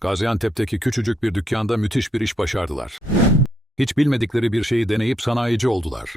Gaziantep'teki küçücük bir dükkanda müthiş bir iş başardılar. Hiç bilmedikleri bir şeyi deneyip sanayici oldular.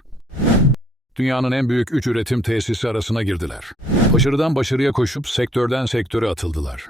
Dünyanın en büyük üç üretim tesisi arasına girdiler. Başarıdan başarıya koşup sektörden sektöre atıldılar.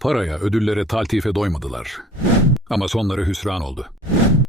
Paraya, ödüllere, taltife doymadılar. Ama sonları hüsran oldu.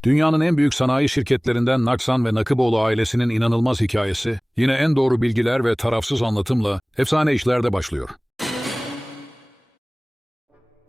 Dünyanın en büyük sanayi şirketlerinden Naksan ve Nakıboğlu ailesinin inanılmaz hikayesi, yine en doğru bilgiler ve tarafsız anlatımla efsane işlerde başlıyor.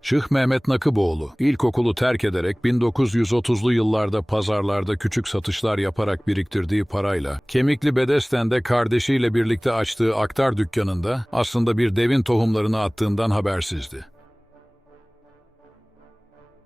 Şıh Mehmet Nakıboğlu, ilkokulu terk ederek 1930'lu yıllarda pazarlarda küçük satışlar yaparak biriktirdiği parayla, Kemikli Bedesten'de kardeşiyle birlikte açtığı aktar dükkanında aslında bir devin tohumlarını attığından habersizdi.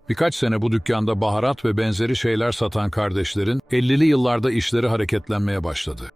Birkaç sene bu dükkanda baharat ve benzeri şeyler satan kardeşlerin 50'li yıllarda işleri hareketlenmeye başladı.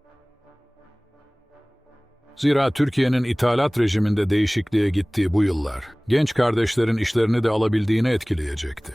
Zira Türkiye'nin ithalat rejiminde değişikliğe gittiği bu yıllar, genç kardeşlerin işlerini de alabildiğini etkileyecekti.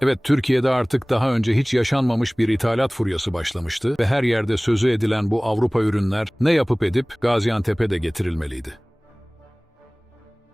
Evet, Türkiye'de artık daha önce hiç yaşanmamış bir ithalat furyası başlamıştı ve her yerde sözü edilen bu Avrupa ürünler ne yapıp edip Gaziantep'e de getirilmeliydi.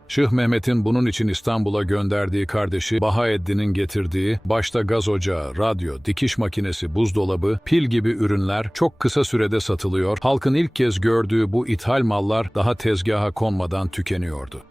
Şıh Mehmet'in bunun için İstanbul'a gönderdiği kardeşi Bahaeddin'in getirdiği başta gaz ocağı, radyo, dikiş makinesi, buzdolabı, pil gibi ürünler çok kısa sürede satılıyor. Halkın ilk kez gördüğü bu ithal mallar daha tezgaha konmadan tükeniyordu.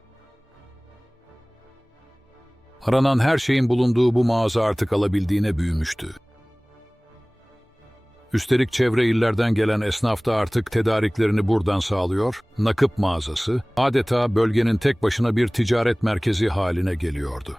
Aranan her şeyin bulunduğu bu mağaza artık alabildiğine büyümüştü. Üstelik çevre illerden gelen esnaf da artık tedariklerini buradan sağlıyor, nakıp mağazası adeta bölgenin tek başına bir ticaret merkezi haline geliyordu.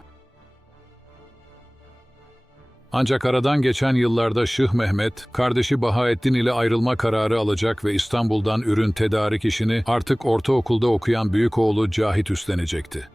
Ancak aradan geçen yıllarda Şıh Mehmet, kardeşi Bahaettin ile ayrılma kararı alacak ve İstanbul'dan ürün tedarik işini artık ortaokulda okuyan büyük oğlu Cahit üstlenecekti.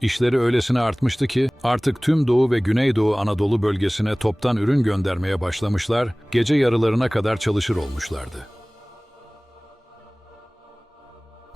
İşleri öylesine artmıştı ki artık tüm Doğu ve Güneydoğu Anadolu bölgesine toptan ürün göndermeye başlamışlar, gece yarılarına kadar çalışır olmuşlardı.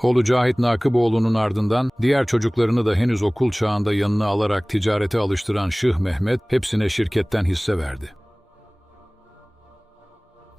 Oğlu Cahit Nakıboğlu'nun ardından diğer çocuklarını da henüz okul çağında yanına alarak ticarete alıştıran Şıh Mehmet hepsine şirketten hisse verdi.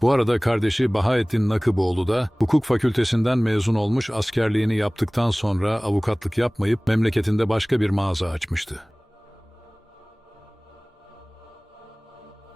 Bu arada kardeşi Bahaettin Nakıboğlu da hukuk fakültesinden mezun olmuş askerliğini yaptıktan sonra avukatlık yapmayıp memleketinde başka bir mağaza açmıştı.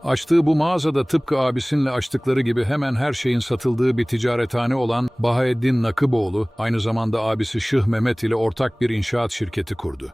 Açtığı bu mağazada tıpkı abisinle açtıkları gibi hemen her şeyin satıldığı bir ticarethane olan Bahaeddin Nakıboğlu, aynı zamanda abisi Şıh Mehmet ile ortak bir inşaat şirketi kurdu.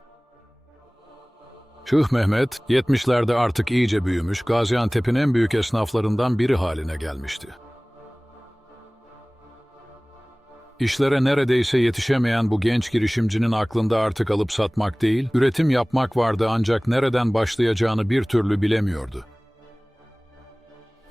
Şıh Mehmet, 70'lerde artık iyice büyümüş, Gaziantep'in en büyük esnaflarından biri haline gelmişti. İşlere neredeyse yetişemeyen bu genç girişimcinin aklında artık alıp satmak değil, üretim yapmak vardı ancak nereden başlayacağını bir türlü bilemiyordu.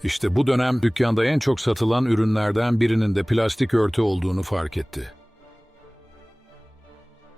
İşte bu dönem dükkanda en çok satılan ürünlerden birinin de plastik örtü olduğunu fark etti.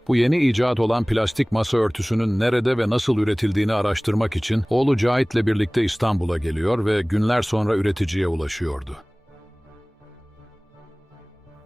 Bu yeni icat olan plastik masa örtüsünün nerede ve nasıl üretildiğini araştırmak için oğlu Cahit'le birlikte İstanbul'a geliyor ve günler sonra üreticiye ulaşıyordu.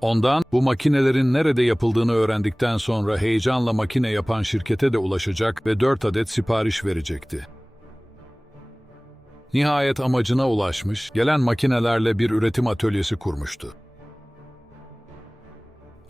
Ondan bu makinelerin nerede yapıldığını öğrendikten sonra heyecanla makine yapan şirkete de ulaşacak ve 4 adet sipariş verecekti. Nihayet amacına ulaşmış, gelen makinelerle bir üretim atölyesi kurmuştu.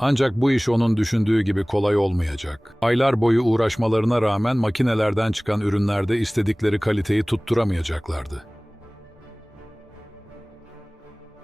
Ancak bu iş onun düşündüğü gibi kolay olmayacak. Aylar boyu uğraşmalarına rağmen makinelerden çıkan ürünlerde istedikleri kaliteyi tutturamayacaklardı.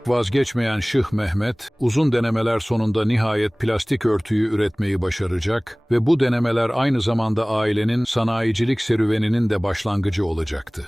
Vazgeçmeyen Şıh Mehmet, uzun denemeler sonunda nihayet plastik örtüyü üretmeyi başaracak ve bu denemeler aynı zamanda ailenin sanayicilik serüveninin de başlangıcı olacaktı.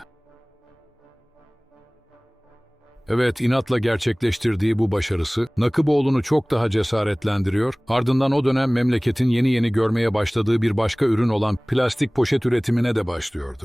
Evet, inatla gerçekleştirdiği bu başarısı, Nakıboğlu'nu çok daha cesaretlendiriyor, ardından o dönem memleketin yeni yeni görmeye başladığı bir başka ürün olan plastik poşet üretimine de başlıyordu.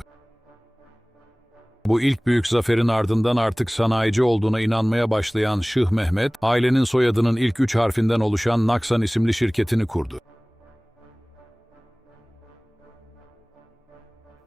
Bu ilk büyük zaferin ardından artık sanayici olduğuna inanmaya başlayan Şıh Mehmet, ailenin soyadının ilk üç harfinden oluşan Naksan isimli şirketini kurdu.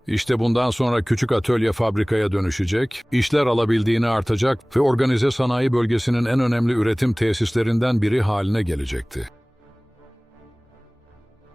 İşte bundan sonra küçük atölye fabrikaya dönüşecek, işler alabildiğini artacak ve organize sanayi bölgesinin en önemli üretim tesislerinden biri haline gelecekti.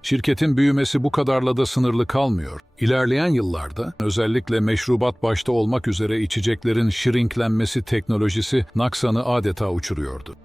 Şirketin büyümesi bu kadarla da sınırlı kalmıyor. İlerleyen yıllarda özellikle meşrubat başta olmak üzere içeceklerin şirinklenmesi teknolojisi Naksan'ı adeta uçuruyordu.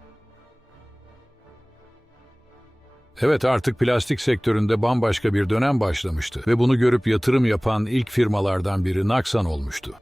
Evet artık plastik sektöründe bambaşka bir dönem başlamıştı ve bunu görüp yatırım yapan ilk firmalardan biri Naksan olmuştu.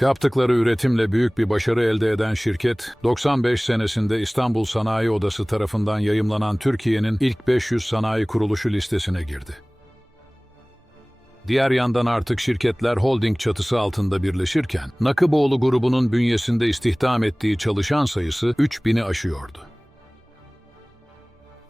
Yaptıkları üretimle büyük bir başarı elde eden şirket, 95 senesinde İstanbul Sanayi Odası tarafından yayımlanan Türkiye'nin ilk 500 sanayi kuruluşu listesine girdi. Diğer yandan artık şirketler holding çatısı altında birleşirken, Nakıboğlu grubunun bünyesinde istihdam ettiği çalışan sayısı 3000'i aşıyordu.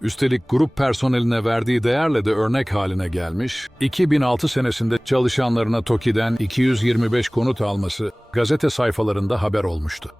Üstelik grup personeline verdiği değerle de örnek haline gelmiş, 2006 senesinde çalışanlarına TOKİ'den 225 konut alması gazete sayfalarında haber olmuştu.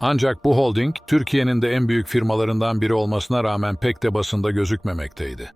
Ancak bu holding, Türkiye'nin de en büyük firmalarından biri olmasına rağmen pek de basında gözükmemekteydi.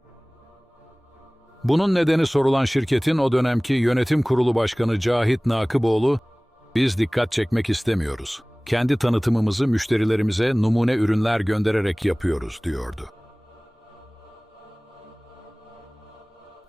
Bunun nedeni sorulan şirketin o dönemki yönetim kurulu başkanı Cahit Nakıboğlu, biz dikkat çekmek istemiyoruz. Kendi tanıtımımızı müşterilerimize numune ürünler göndererek yapıyoruz, diyordu.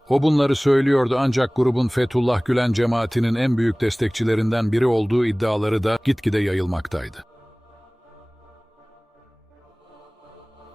O bunları söylüyordu ancak grubun Fethullah Gülen cemaatinin en büyük destekçilerinden biri olduğu iddiaları da gitgide yayılmaktaydı.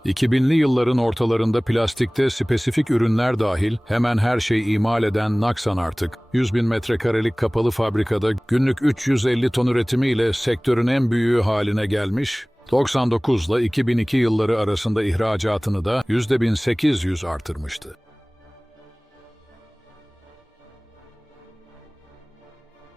2000'li yılların ortalarında plastikte spesifik ürünler dahil hemen her şey imal eden Naksan artık 100 bin metrekarelik kapalı fabrikada günlük 350 ton üretimiyle sektörün en büyüğü haline gelmiş, 99 ile 2002 yılları arasında ihracatını da %1800 artırmıştı.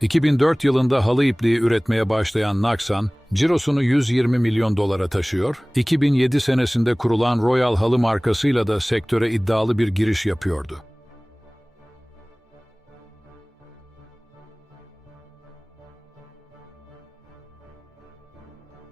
2004 yılında halı ipliği üretmeye başlayan Naksan, cirosunu 120 milyon dolara taşıyor, 2007 senesinde kurulan Royal Halı markasıyla da sektöre iddialı bir giriş yapıyordu.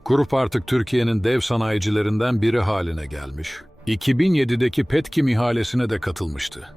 Grup artık Türkiye'nin dev sanayicilerinden biri haline gelmiş. 2007'deki Petkim ihalesine de katılmıştı.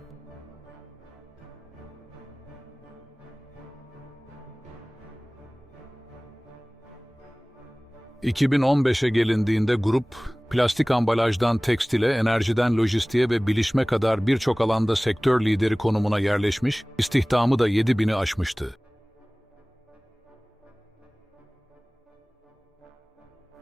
2015'e gelindiğinde grup, plastik ambalajdan tekstile, enerjiden lojistiğe ve bilişme kadar birçok alanda sektör lideri konumuna yerleşmiş, istihdamı da 7000'i aşmıştı.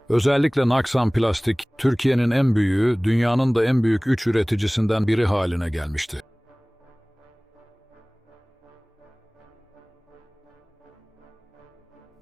Özellikle Naksan Plastik, Türkiye'nin en büyüğü, dünyanın da en büyük üç üreticisinden biri haline gelmişti.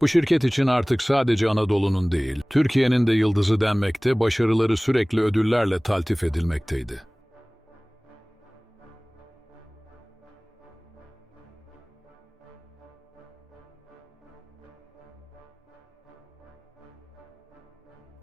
Bu şirket için artık sadece Anadolu'nun değil, Türkiye'nin de yıldızı denmekte, başarıları sürekli ödüllerle taltif edilmekteydi.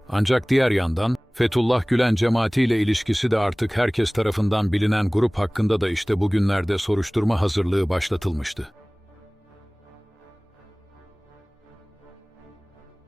Ancak diğer yandan, Fethullah Gülen cemaatiyle ilişkisi de artık herkes tarafından bilinen grup hakkında da işte bugünlerde soruşturma hazırlığı başlatılmıştı.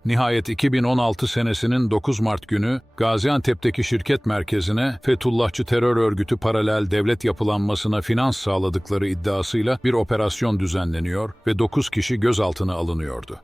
Nihayet 2016 senesinin 9 Mart günü Gaziantep'teki şirket merkezine Fethullahçı terör örgütü paralel devlet yapılanmasına finans sağladıkları iddiasıyla bir operasyon düzenleniyor ve 9 kişi gözaltına alınıyordu.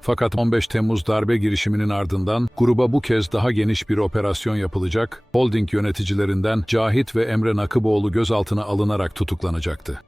Fakat 15 Temmuz darbe girişiminin ardından gruba bu kez daha geniş bir operasyon yapılacak, holding yöneticilerinden Cahit ve Emre Nakıboğlu gözaltına alınarak tutuklanacaktı.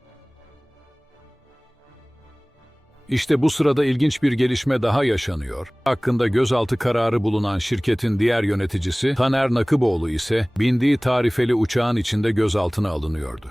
İşte bu sırada ilginç bir gelişme daha yaşanıyor. Hakkında gözaltı kararı bulunan şirketin diğer yöneticisi Taner Nakıboğlu ise bindiği tarifeli uçağın içinde gözaltına alınıyordu.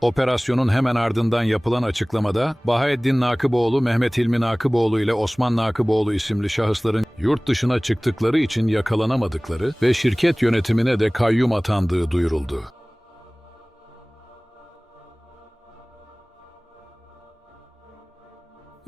Operasyonun hemen ardından yapılan açıklamada Bahaeddin Nakıboğlu, Mehmet Hilmi Nakıboğlu ile Osman Nakıboğlu isimli şahısların yurt dışına çıktıkları için yakalanamadıkları ve şirket yönetimine de kayyum atandığı duyuruldu.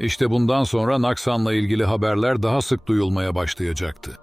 İşte bundan sonra Naksan'la ilgili haberler daha sık duyulmaya başlayacaktı.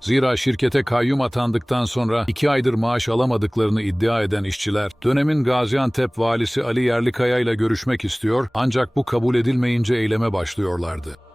Zira şirkete kayyum atandıktan sonra iki aydır maaş alamadıklarını iddia eden işçiler, dönemin Gaziantep valisi Ali Yerlikaya ile görüşmek istiyor ancak bu kabul edilmeyince eyleme başlıyorlardı.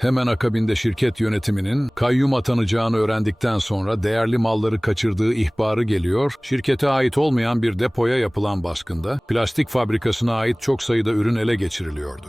Hemen akabinde şirket yönetiminin kayyum atanacağını öğrendikten sonra değerli malları kaçırdığı ihbarı geliyor, şirkete ait olmayan bir depoya yapılan baskında plastik fabrikasına ait çok sayıda ürün ele geçiriliyordu.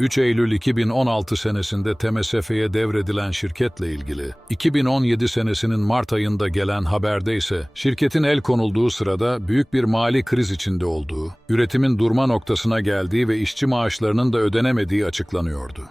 3 Eylül 2016 senesinde TMSF'ye devredilen şirketle ilgili, 2017 senesinin Mart ayında gelen haberde ise şirketin el konulduğu sırada büyük bir mali kriz içinde olduğu, üretimin durma noktasına geldiği ve işçi maaşlarının da ödenemediği açıklanıyordu.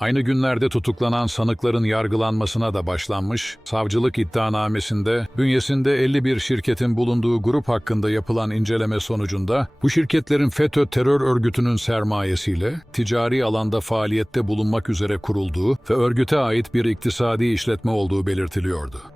Aynı günlerde tutuklanan sanıkların yargılanmasına da başlanmış, savcılık iddianamesinde bünyesinde 51 şirketin bulunduğu grup hakkında yapılan inceleme sonucunda bu şirketlerin FETÖ terör örgütünün sermayesiyle ticari alanda faaliyette bulunmak üzere kurulduğu ve örgüte ait bir iktisadi işletme olduğu belirtiliyordu.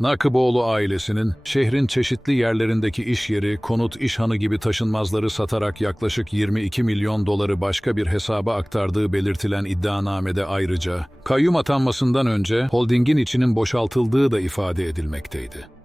Nakıboğlu ailesinin şehrin çeşitli yerlerindeki iş yeri, konut, işhanı gibi taşınmazları satarak yaklaşık 22 milyon doları başka bir hesaba aktardığı belirtilen iddianamede ayrıca, kayyum atanmasından önce holdingin içinin boşaltıldığı da ifade edilmekteydi.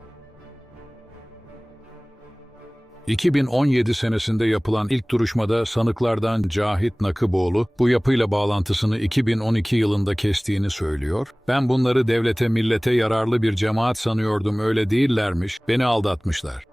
2017 senesinde yapılan ilk duruşmada sanıklardan Cahit Nakıboğlu bu yapıyla bağlantısını 2012 yılında kestiğini söylüyor. Ben bunları devlete millete yararlı bir cemaat sanıyordum öyle değillermiş, beni aldatmışlar.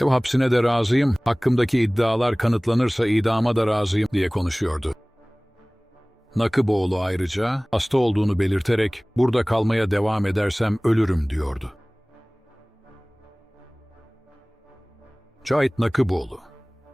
Ev hapsine de razıyım, hakkımdaki iddialar kanıtlanırsa idama da razıyım diye konuşuyordu. Nakıboğlu ayrıca hasta olduğunu belirterek burada kalmaya devam edersem ölürüm diyordu. Cahit Nakıboğlu.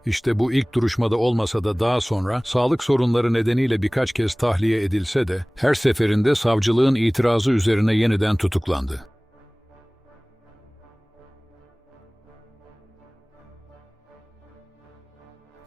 İşte bu ilk duruşmada olmasa da daha sonra sağlık sorunları nedeniyle birkaç kez tahliye edilse de her seferinde savcılığın itirazı üzerine yeniden tutuklandı.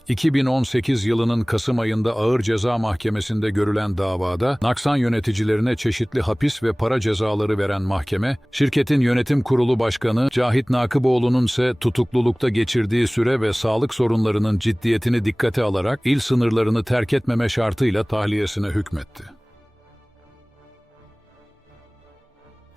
...2018 yılının Kasım ayında Ağır Ceza Mahkemesi'nde görülen davada... ...Naksan yöneticilerine çeşitli hapis ve para cezaları veren mahkeme... ...şirketin yönetim kurulu başkanı Cahit Nakıboğlu'nun ise tutuklulukta geçirdiği süre ve sağlık sorunlarının ciddiyetini dikkate alarak... ...il sınırlarını terk etmeme şartıyla tahliyesine hükmetti.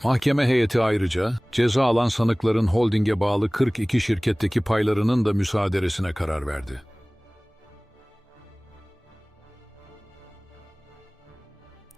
Mahkeme heyeti ayrıca ceza alan sanıkların holdinge bağlı 42 şirketteki paylarının da müsaaderesine karar verdi.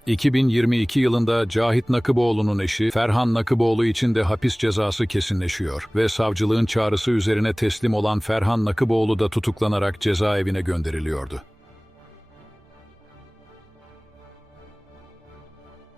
...2022 yılında Cahit Nakıboğlu'nun eşi Ferhan Nakıboğlu için de hapis cezası kesinleşiyor ve savcılığın çağrısı üzerine teslim olan Ferhan Nakıboğlu da tutuklanarak cezaevine gönderiliyordu.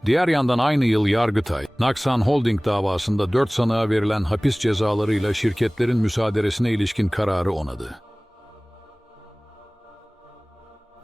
Diğer yandan aynı yıl Yargıtay, Naksan Holding davasında 4 sanığa verilen hapis cezalarıyla şirketlerin müsaaderesine ilişkin kararı onadı.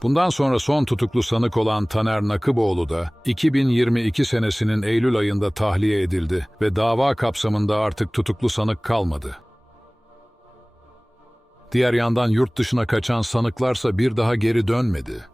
Bundan sonra son tutuklu sanık olan Taner Nakıboğlu da 2022 senesinin Eylül ayında tahliye edildi ve dava kapsamında artık tutuklu sanık kalmadı. Diğer yandan yurt dışına kaçan sanıklarsa bir daha geri dönmedi.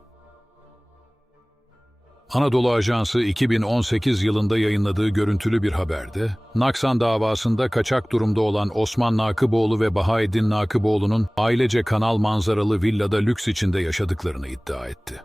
Anadolu Ajansı 2018 yılında yayınladığı görüntülü bir haberde, Naksan davasında kaçak durumda olan Osman Nakıboğlu ve Bahaeddin Nakıboğlu'nun ailece kanal manzaralı villada lüks içinde yaşadıklarını iddia etti.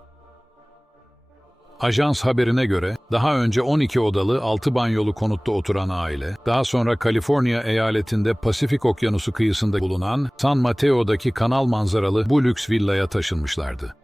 Ajans haberine göre daha önce 12 odalı 6 banyolu konutta oturan aile, daha sonra Kaliforniya eyaletinde Pasifik Okyanusu kıyısında bulunan San Mateo'daki kanal manzaralı bu lüks villaya taşınmışlardı.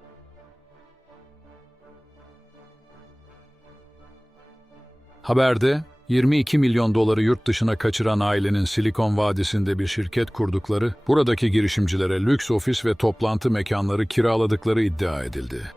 Haberde 22 milyon doları yurt dışına kaçıran ailenin Silikon Vadisi'nde bir şirket kurdukları, buradaki girişimcilere lüks ofis ve toplantı mekanları kiraladıkları iddia edildi.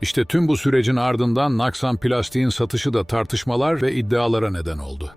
İşte tüm bu sürecin ardından Naksan Plastik'in satışı da tartışmalar ve iddialara neden oldu.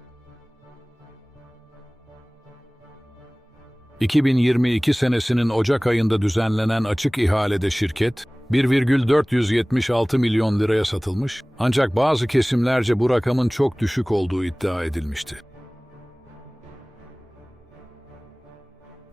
2022 senesinin Ocak ayında düzenlenen açık ihalede şirket, 1,476 milyon liraya satılmış ancak bazı kesimlerce bu rakamın çok düşük olduğu iddia edilmişti.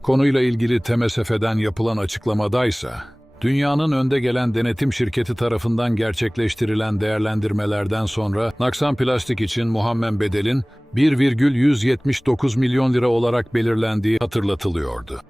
Konuyla ilgili TMSF'den yapılan açıklamadaysa, dünyanın önde gelen denetim şirketi tarafından gerçekleştirilen değerlendirmelerden sonra Naksan Plastik için Muhammed Bedel'in 1,179 milyon lira olarak belirlendiği hatırlatılıyordu.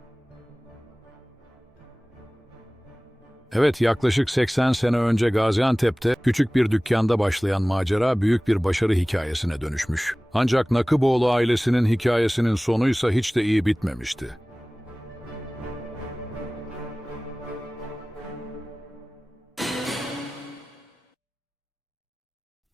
Evet, yaklaşık 80 sene önce Gaziantep'te küçük bir dükkanda başlayan macera büyük bir başarı hikayesine dönüşmüş. Ancak Nakıboğlu ailesinin hikayesinin sonuysa hiç de iyi bitmemişti.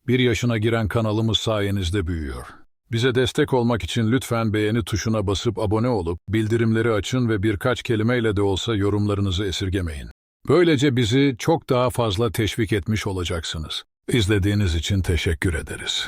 Bir yaşına giren kanalımız sayenizde büyüyor. Bize destek olmak için lütfen beğeni tuşuna basıp abone olup bildirimleri açın ve birkaç kelimeyle de olsa yorumlarınızı esirgemeyin. Böylece bizi çok daha fazla teşvik etmiş olacaksınız. İzlediğiniz için teşekkür ederiz.